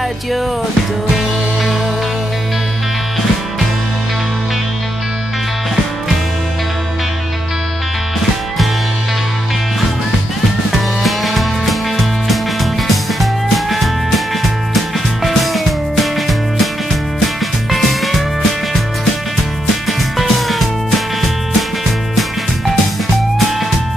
at your door.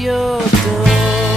your door.